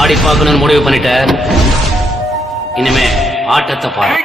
ஆடி பார்க்கணும்னு முடிவு பண்ணிட்ட. இனிமே ஆட்டத்தை பாரு.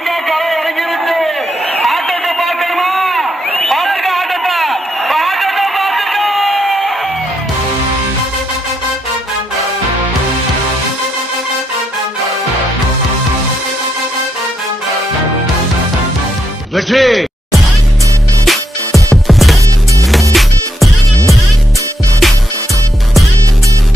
வெற்றி!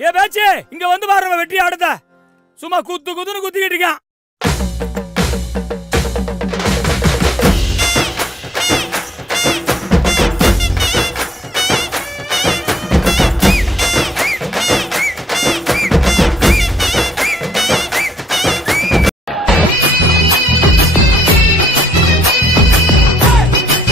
ஏ பேச்சு இங்க வந்து பாருங்க வெற்றி ஆடுத. சும்மா குத்து குத்துன்னு குத்திக்கிட்டு இருக்கான்.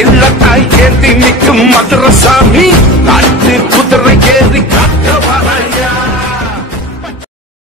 இல்லத்தாய் ஏந்தி நிற்கும் மதுரசாமி நாட்டு